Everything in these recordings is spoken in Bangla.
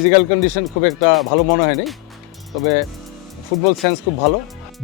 ফিজিক্যাল কন্ডিশন খুব একটা ভালো মনে হয়নি, তবে ফুটবল সেন্স খুব ভালো।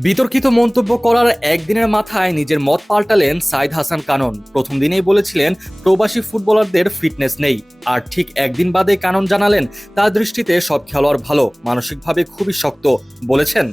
বিতর্কিত মন্তব্য করার একদিনের মাথায় নিজের মত পাল্টালেন সাইদ হাসান কানন। প্রথম দিনেই বলেছিলেন, প্রবাসী ফুটবলারদের ফিটনেস নেই। আর ঠিক একদিন বাদে কানন জানালেন, তার দৃষ্টিতে সব খেলোয়াড় ভালো, মানসিকভাবে খুবই শক্ত, বলেছেন।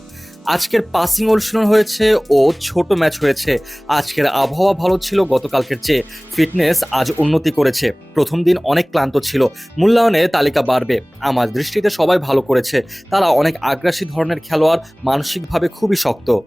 আজকের পাসিং অনুশীলন হয়েছে ও ছোট ম্যাচ হয়েছে। আজকের আবহাওয়া ভালো ছিল, গতকালকের চেয়ে ফিটনেস আজ উন্নতি করেছে। প্রথম দিন অনেক ক্লান্ত ছিল, মূল্যায়নে তালিকা বাড়বে। আমার দৃষ্টিতে সবাই ভালো করেছে, তারা অনেক আগ্রাসী ধরনের খেলোয়াড়, মানসিকভাবে খুবই শক্ত।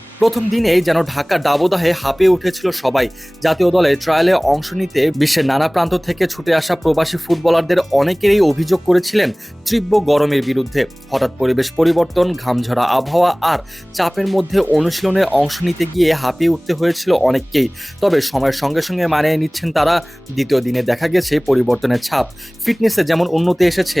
প্রথম দিনেই যেন ঢাকা দাবদাহে হাঁপিয়ে উঠেছিল সবাই। জাতীয় দলে ট্রায়ালে অংশ নিতে বিশ্বের নানা প্রান্ত থেকে ছুটে আসা প্রবাসী ফুটবলারদের অনেকেরই অভিযোগ করেছিলেন তীব্র গরমের বিরুদ্ধে। হঠাৎ পরিবেশ পরিবর্তন, ঘামঝরা আবহাওয়া আর চাপের মধ্যে অনুশীলনে অংশ নিতে গিয়ে হাঁপিয়ে উঠতে হয়েছিল অনেককেই। তবে সময়ের সঙ্গে সঙ্গে মানিয়ে নিচ্ছেন তারা। দ্বিতীয় দিনে দেখা গেছে পরিবর্তনের ছাপ। ফিটনেসে যেমন উন্নতি এসেছে,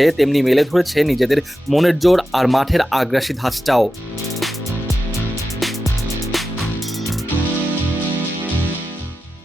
তেমনি মেলে ধরেছে নিজেদের মনের জোর আর মাঠের আগ্রাসী ধাঁচটাও।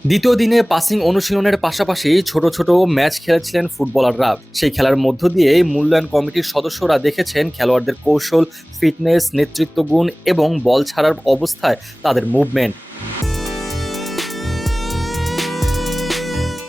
দ্বিতীয় দিনে পাসিং অনুশীলনের পাশাপাশি ছোট ছোট ম্যাচ খেলেছিলেন ফুটবলাররা। সেই খেলার মধ্য দিয়ে মূল্যায়ন কমিটির সদস্যরা দেখেছেন খেলোয়াড়দের কৌশল, ফিটনেস, নেতৃত্ব গুণ এবং বল ছাড়ার অবস্থায় তাদের মুভমেন্ট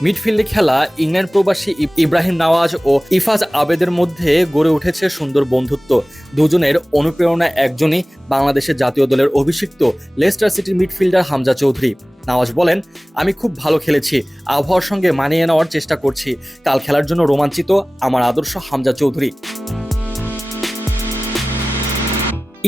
মিডফিল্ডে খেলা ইংল্যান্ড প্রবাসী ইব্রাহিম নওয়াজ ও ইফাজ আবেদের মধ্যে গড়ে উঠেছে সুন্দর বন্ধুত্ব। দুজনের অনুপ্রেরণা একজনই বাংলাদেশের জাতীয় দলের অভিষিক্ত লেস্টার সিটির মিডফিল্ডার হামজা চৌধুরী। নওয়াজ বলেন, আমি খুব ভালো খেলেছি। আবহাওয়ার সঙ্গে মানিয়ে নেওয়ার চেষ্টা করছি। কাল খেলার জন্য রোমাঞ্চিত আমার আদর্শ হামজা চৌধুরী।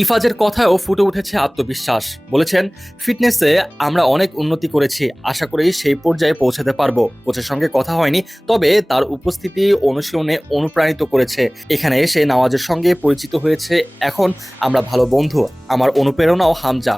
ইফাজের কথায়ও ফুটে উঠেছে আত্মবিশ্বাস। বলেছেন, ফিটনেসে আমরা অনেক উন্নতি করেছি। আশা করি সেই পর্যায়ে পৌঁছাতে পারব। কোচের সঙ্গে কথা হয়নি, তবে তার উপস্থিতি অনুশীলনে অনুপ্রাণিত করেছে। এখানে এসে নওয়াজের সঙ্গে পরিচিত হয়েছে, এখন আমরা ভালো বন্ধু। আমার অনুপ্রেরণাও হামজা।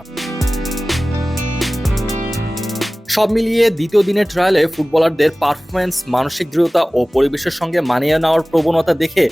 সব মিলিয়ে দ্বিতীয় দিনের ট্রায়ালে ফুটবলারদের পারফরমেন্স মানসিক দৃঢ়তা ও পরিবেশের সঙ্গে মানিয়ে নেওয়ার প্রবণতা দেখে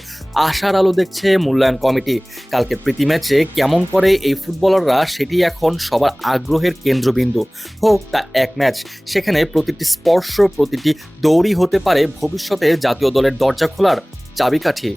আশার আলো দেখছে মূল্যায়ন কমিটি। কালকে প্রীতি ম্যাচে কেমন করে এই ফুটবলাররা সেটি এখন সবার আগ্রহের কেন্দ্রবিন্দু। হোক, তা এক ম্যাচ। সেখানে প্রতিটি স্পর্শ, প্রতিটি দৌড়ই হতে পারে ভবিষ্যতে জাতীয় দলের দরজা খোলার চাবিকাঠি।